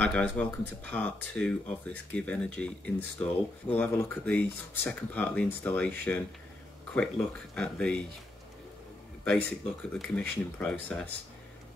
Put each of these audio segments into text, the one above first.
Hi guys, welcome to part two of this GivEnergy install. We'll have a look at the second part of the installation, quick look at the basic look at the commissioning process,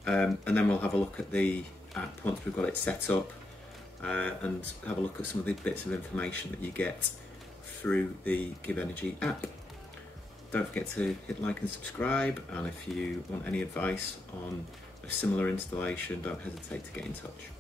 um, and then we'll have a look at the app once we've got it set up uh, and have a look at some of the bits of information that you get through the GivEnergy app. Don't forget to hit like and subscribe and if you want any advice on a similar installation don't hesitate to get in touch.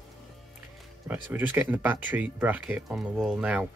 Right, so we're just getting the battery bracket on the wall now.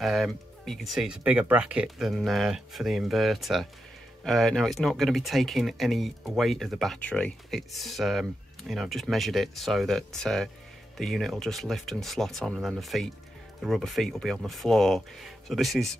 Um, you can see it's a bigger bracket than uh, for the inverter. Uh, now it's not going to be taking any weight of the battery. It's, um, you know, I've just measured it so that uh, the unit will just lift and slot on and then the feet, the rubber feet will be on the floor. So this is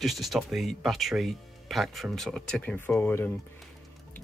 just to stop the battery pack from sort of tipping forward and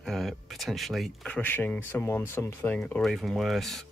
uh, potentially crushing someone, something, or even worse,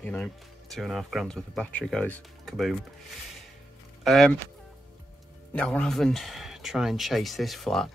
you know, two and a half grams worth of battery goes kaboom. Um, now, rather than try and chase this flat,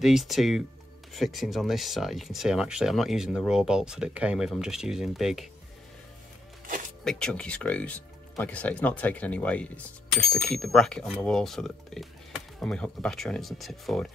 these two fixings on this side, you can see I'm actually, I'm not using the Rawl bolts that it came with, I'm just using big, big chunky screws. Like I say, it's not taking any weight, it's just to keep the bracket on the wall so that it, when we hook the battery on it doesn't tip forward.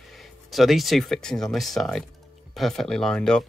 So these two fixings on this side, perfectly lined up.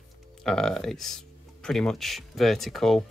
Uh, it's pretty much vertical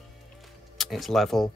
it's level.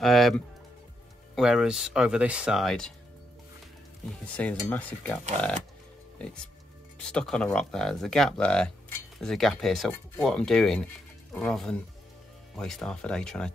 Um, whereas over this side, you can see there's a massive gap there. It's stuck on a rock there. There's a gap there. There's a gap here. So what I'm doing, rather than waste half a day trying to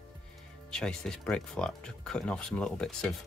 chase this brick flat, just cutting off some little bits of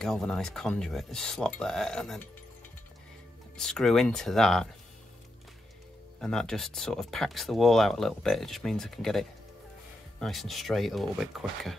galvanized conduit, just slot there and then screw into that. And that just sort of packs the wall out a little bit. It just means I can get it nice and straight a little bit quicker.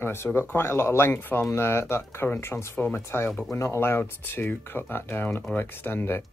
Alright, so we've got quite a lot of length on uh, that current transformer tail, but we're not allowed to cut that down or extend it.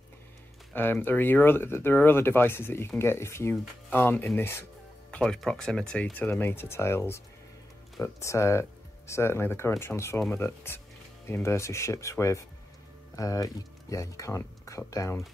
Um, there, are other, there are other devices that you can get if you aren't in this close proximity to the meter tails, but uh, certainly the current transformer that the inverter ships with, uh, you, yeah, you can't cut down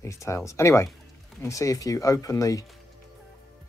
these tails. Anyway, you can see if you open the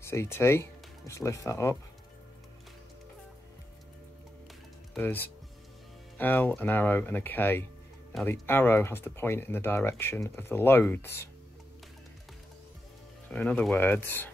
CT. Just lift that up. There's L, an arrow and a K. Now the arrow has to point in the direction of the loads. So in other words,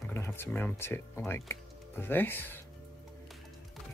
I'm going to have to mount it like this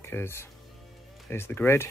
because here's the grid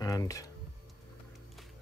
and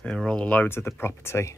here are all the loads of the property.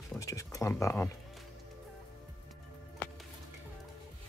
So let's just clamp that on.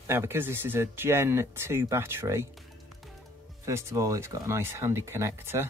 Now, because this is a Gen 2 battery, first of all, it's got a nice handy connector,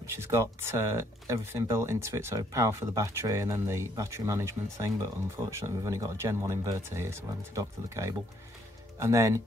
which has got uh, everything built into it, so power for the battery and then the battery management thing, but unfortunately we've only got a Gen 1 inverter here, so we're having to doctor the cable. And then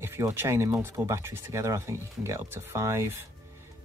if you're chaining multiple batteries together, I think you can get up to five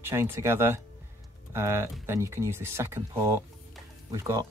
chained together. Uh, then you can use this second port. We've got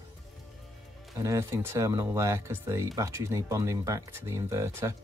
an earthing terminal there because the batteries need bonding back to the inverter.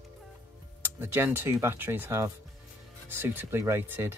The Gen 2 batteries have suitably rated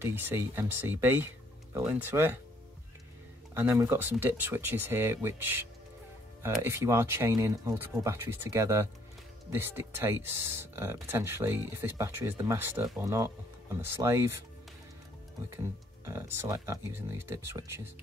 DC MCB built into it. And then we've got some dip switches here, which uh, if you are chaining multiple batteries together, this dictates uh, potentially if this battery is the master or not, and the slave. We can uh, select that using these dip switches.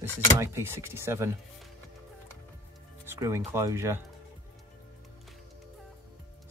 This is an IP67 screw enclosure.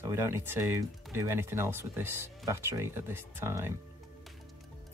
So we don't need to do anything else with this battery at this time.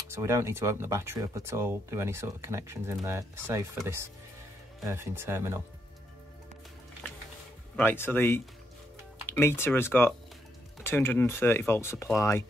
So we don't need to open the battery up at all, do any sort of connections in there, save for this earthing terminal. Right, so the meter has got 230 volt supply.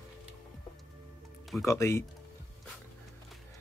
We've got the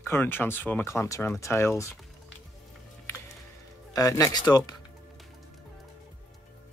current transformer clamped around the tails. Uh, next up,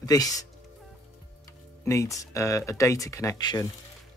this needs a, data connection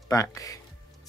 back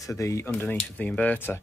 to the underneath of the inverter.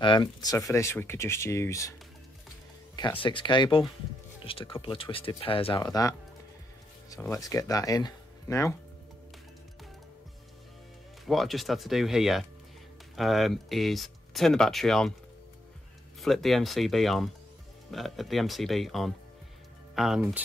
Um, so for this we could just use Cat6 cable, just a couple of twisted pairs out of that. So let's get that in now. What I've just had to do here um, is turn the battery on, flip the MCB on, uh, the MCB on, and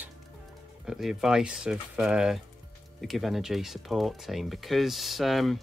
the advice of uh, the GivEnergy support team because um,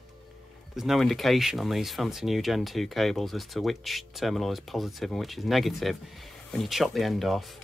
there's no indication on these fancy new Gen 2 cables as to which terminal is positive and which is negative. When you chop the end off,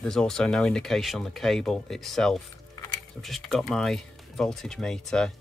there's also no indication on the cable itself. So I've just got my voltage meter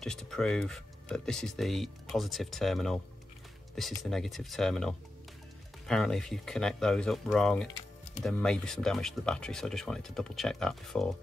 just to prove that this is the positive terminal, this is the negative terminal. Apparently if you connect those up wrong, there may be some damage to the battery, so I just wanted to double check that before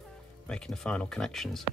making the final connections.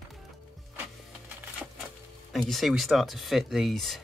And you see we start to fit these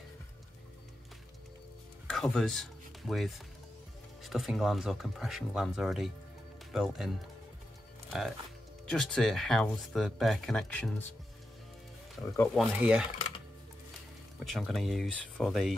covers with stuffing glands or compression glands already built in uh, just to house the bare connections. So we've got one here which I'm going to use for the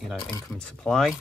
you know incoming supply.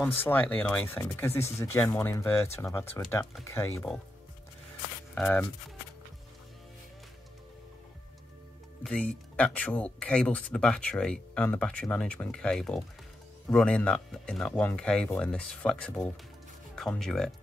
One slightly annoying thing because this is a Gen 1 inverter and I've had to adapt the cable um, the actual cables to the battery and the battery management cable run in that in that one cable in this flexible conduit.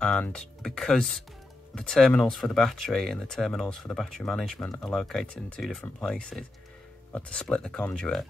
And because the terminals for the battery and the terminals for the battery management are located in two different places I had to split the conduit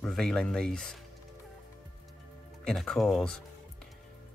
revealing these inner cores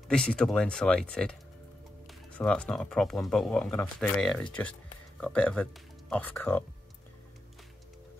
this is double insulated so that's not a problem. But what I'm going to have to do here is just got a bit of a off cut,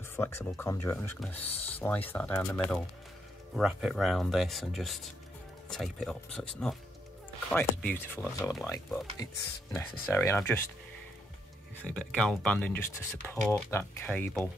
a flexible conduit. I'm just going to slice that down the middle, wrap it around this and just tape it up. So it's not quite as beautiful as I would like, but it's necessary. And I've just a bit of gal banding just to support that cable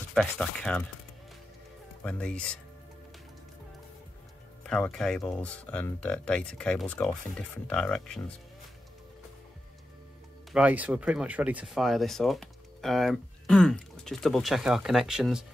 as best I can when these power cables and uh, data cables go off in different directions. Right, so we're pretty much ready to fire this up. Um, let's just double check our connections.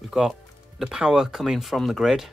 We've got the power coming from the grid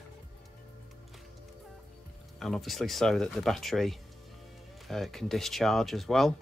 and obviously so that the battery uh, can discharge as well.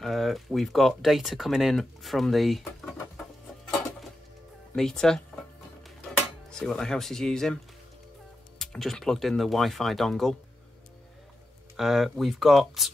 Uh, we've got data coming in from the meter. See what the house is using just plugged in the Wi-Fi dongle. Uh, we've got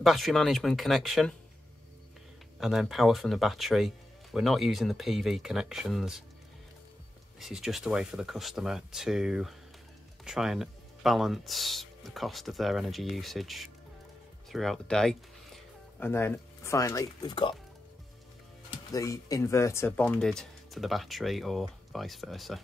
battery management connection and then power from the battery. We're not using the PV connections. This is just a way for the customer to try and balance the cost of their energy usage throughout the day. And then finally, we've got the inverter bonded to the battery or vice versa.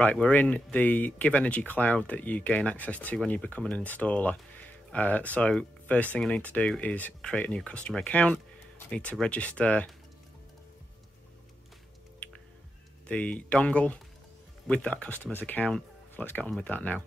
Right, we're in the GivEnergy Cloud that you gain access to when you become an installer. Uh, so first thing I need to do is create a new customer account. I need to register the dongle with that customer's account. So let's get on with that now.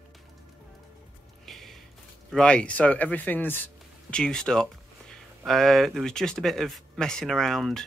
Right, so everything's juiced up. Uh, there was just a bit of messing around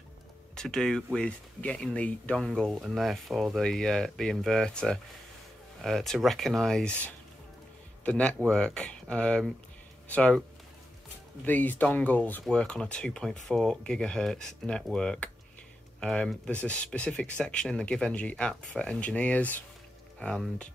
to do with getting the dongle and therefore the uh, the inverter uh, to recognise the network. Um, so these dongles work on a 2.4 gigahertz network. Um, there's a specific section in the GivEnergy app for engineers, and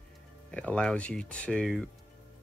it allows you to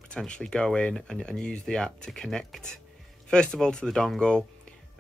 potentially go in and, and use the app to connect, first of all, to the dongle,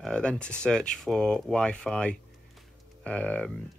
uh, then to search for Wi Fi um,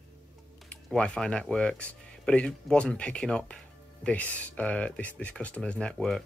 Wi-Fi networks, but it wasn't picking up this uh, this this customer's network.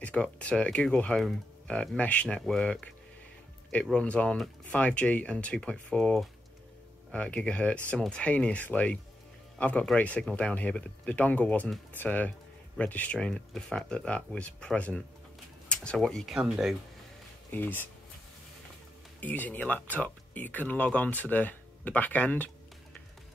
It's got uh, a Google Home uh, mesh network. It runs on 5G and 2.4 uh, gigahertz simultaneously. I've got great signal down here, but the, the dongle wasn't uh, registering the fact that that was present. So what you can do is using your laptop, you can log on to the the back end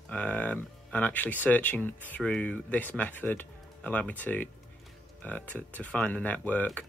um, and actually searching through this method allowed me to, uh, to, to find the network.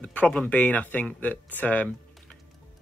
The problem being, I think that um,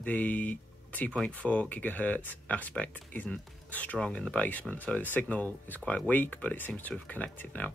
the 2.4 gigahertz aspect isn't strong in the basement, so the signal is quite weak, but it seems to have connected now.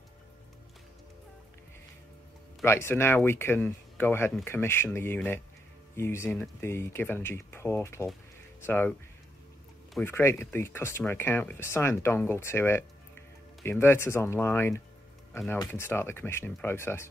Right, so now we can go ahead and commission the unit using the GivEnergy portal. So we've created the customer account, we've assigned the dongle to it, the inverter's online, and now we can start the commissioning process.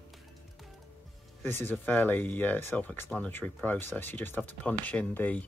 This is a fairly uh, self-explanatory process. You just have to punch in the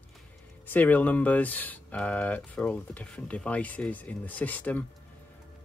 serial numbers uh, for all of the different devices in the system.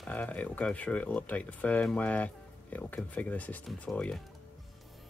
Uh, it will go through, it will update the firmware, it will configure the system for you.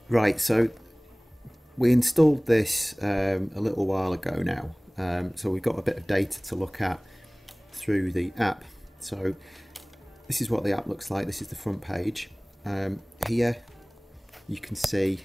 Right, so we installed this um, a little while ago now. Um, so we've got a bit of data to look at through the app. So this is what the app looks like. This is the front page. Um, here you can see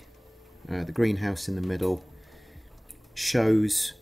uh, the greenhouse in the middle shows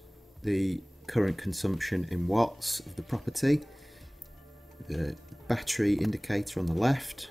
the current consumption in watts of the property. The battery indicator on the left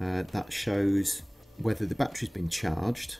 uh, that shows whether the battery's been charged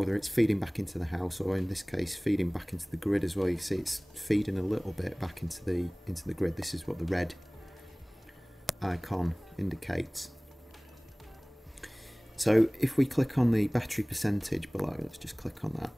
whether it's feeding back into the house or in this case feeding back into the grid as well. You see it's feeding a little bit back into the into the grid. This is what the red icon indicates. So if we click on the battery percentage below let's just click on that.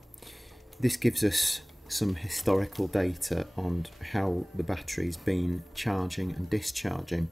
This gives us some historical data on how the battery's been charging and discharging.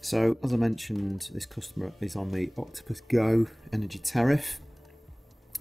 So as I mentioned this customer is on the Octopus Go energy tariff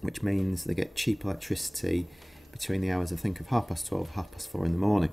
which means they get cheap electricity between the hours I think of half past 12 half past 4 in the morning.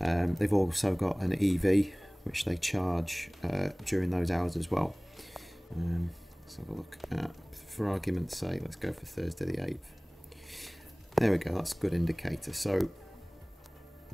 Um, they've also got an EV which they charge uh, during those hours as well. Um, let's have a look at, for argument's sake, let's go for Thursday the 8th. There we go, that's a good indicator. So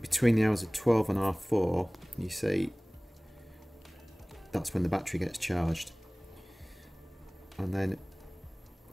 between the hours of 12 and half 4, you see that's when the battery gets charged. And then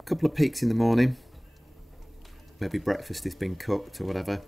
couple of peaks in the morning. Maybe breakfast is being cooked or whatever.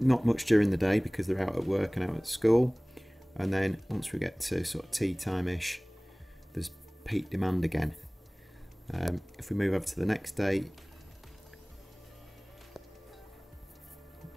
Not much during the day because they're out at work and out at school. And then once we get to sort of tea time ish, there's peak demand again. Um, if we move over to the next day,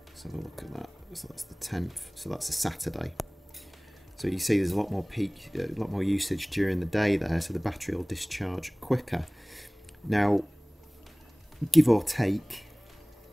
let's have a look at that. So that's the 10th, so that's a Saturday. So you see there's a lot more peak, a lot more usage during the day there, so the battery will discharge quicker. Now, give or take,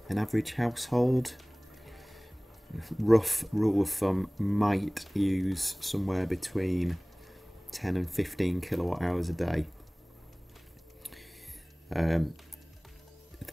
an average household, rough rule of thumb, might use somewhere between 10 and 15 kilowatt hours a day. Um,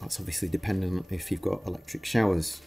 that's obviously dependent on if you've got electric showers,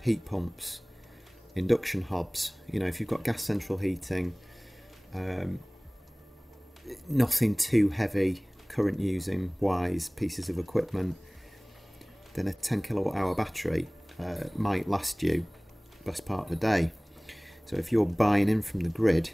heat pumps, induction hobs. You know, if you've got gas central heating, um, nothing too heavy current using wise pieces of equipment, then a 10 kilowatt hour battery uh, might last you best part of the day. So if you're buying in from the grid,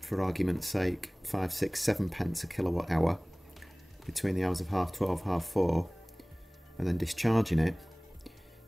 for argument's sake, five, six, seven pence a kilowatt hour between the hours of half 12, half 4, and then discharging it,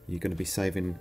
you're going to be saving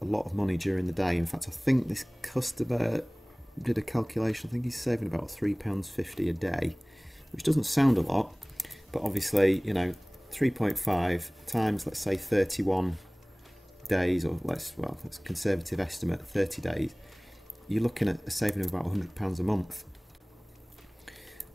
a lot of money during the day. In fact, I think this customer did a calculation. I think he's saving about £3.50 a day, which doesn't sound a lot, but obviously, you know, 3.5 times, let's say 31 days, or let's, well, that's conservative estimate, 30 days, you're looking at a saving of about £100 a month.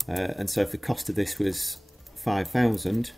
Uh, and so if the cost of this was 5,000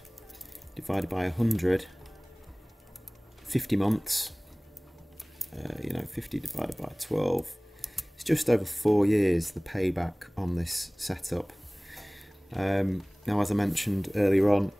divided by 100, 50 months, uh, you know, 50 divided by 12, it's just over four years the payback on this setup. Um, now, as I mentioned earlier on,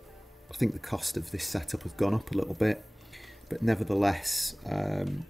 I think the cost of this setup has gone up a little bit, but nevertheless, um,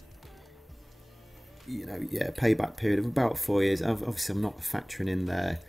you know, yeah, payback period of about four years. Obviously, I'm not factoring in there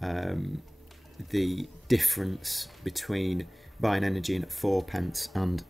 um, the difference between buying energy in at four pence and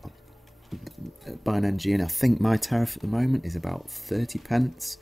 buying energy in. I think my tariff at the moment is about 30 pence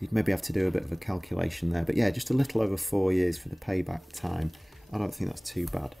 you'd maybe have to do a bit of a calculation there. But yeah, just a little over four years for the payback time. I don't think that's too bad.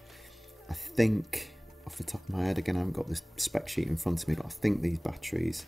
I think, off the top of my head, again, I haven't got this spec sheet in front of me, but I think these batteries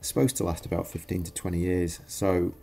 are supposed to last about 15 to 20 years. So,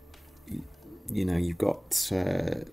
you know, you've got uh,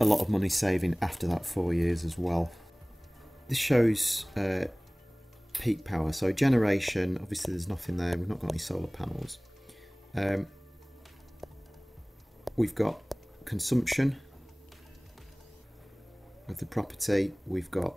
a lot of money saving after that four years as well. This shows uh, peak power. So generation, obviously there's nothing there. We've not got any solar panels. Um, we've got consumption of the property, we've got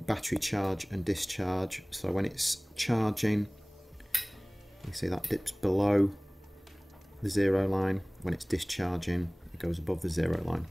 battery charge and discharge. So when it's charging, you see that dips below the zero line. When it's discharging, it goes above the zero line.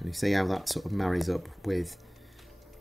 And you see how that sort of marries up with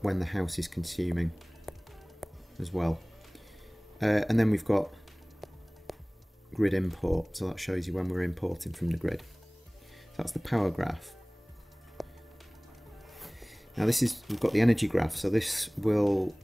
when the house is consuming as well. Uh, and then we've got grid import, so that shows you when we're importing from the grid. So that's the power graph. Now this is, we've got the energy graph, so this will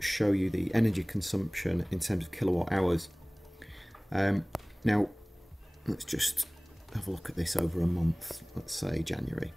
show you the energy consumption in terms of kilowatt hours. Um, now, let's just have a look at this over a month, let's say January.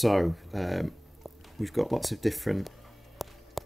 So, um, we've got lots of different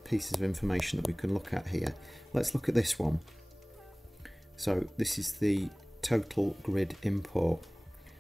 pieces of information that we can look at here. Let's look at this one. So this is the total grid import.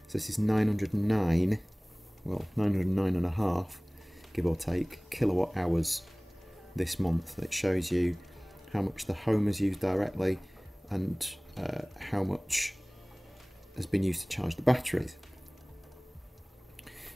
So this is 909, well 909 and a half, give or take, kilowatt hours this month. It shows you how much the home has used directly and uh, how much has been used to charge the batteries.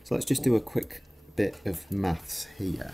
So let's just do a quick bit of maths here.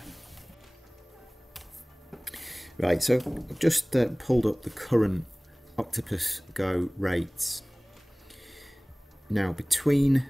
Right, so I've just uh, pulled up the current Octopus Go rates. Now, between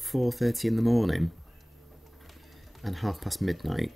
4.30 in the morning and half past midnight,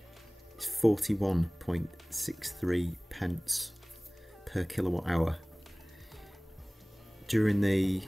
it's 41.63 pence per kilowatt hour. During the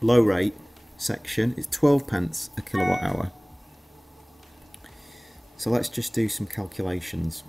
low rate section, is 12 pence a kilowatt hour. So let's just do some calculations.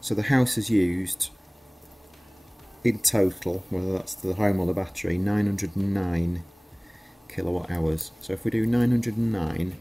So the house has used in total, whether that's the home or the battery, 909 kilowatt hours. So if we do 909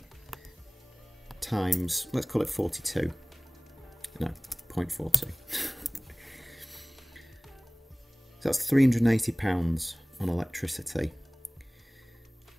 times, let's call it 42. No, 0.42. so that's 380 pounds on electricity.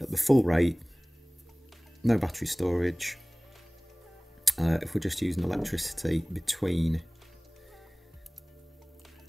At the full rate, no battery storage. Uh, if we're just using electricity between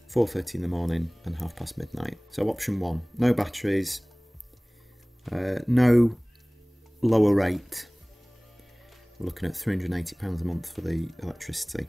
4.30 in the morning and half past midnight. So option one, no batteries, uh, no lower rate. We're looking at £380 a month for the electricity.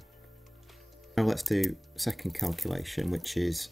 Now let's do second calculation, which is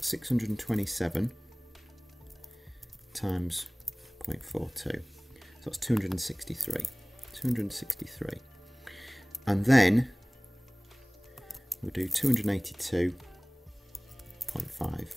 627 times 0.42. So that's 263. 263. And then we'll do 282.5,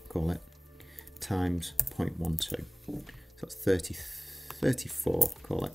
call it, times 0.12. So that's 30, 34, call it.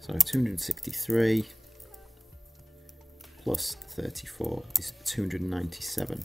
So 263 plus 34 is 297.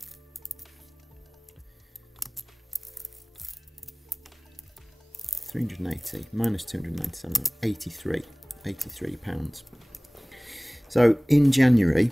Three hundred and eighty minus two hundred ninety-seven, eighty-three, eighty-three pounds. So in January,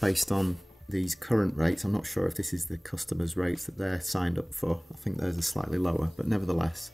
based on these current rates. I'm not sure if this is the customer's rates that they're signed up for. I think those are slightly lower, but nevertheless,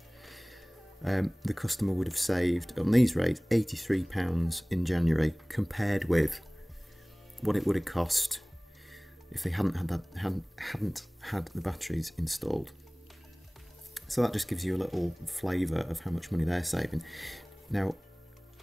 um, the customer would have saved on these rates £83 in January compared with what it would have cost if they hadn't had that hadn't, hadn't had the batteries installed. So that just gives you a little flavour of how much money they're saving. Now,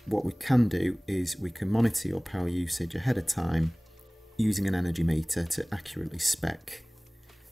what we can do is we can monitor your power usage ahead of time using an energy meter to accurately spec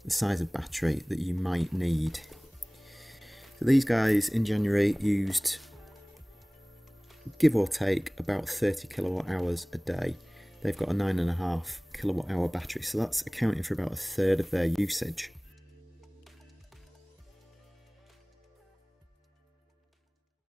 the size of battery that you might need. So these guys in January used give or take about 30 kilowatt hours a day. They've got a nine and a half kilowatt hour battery, so that's accounting for about a third of their usage.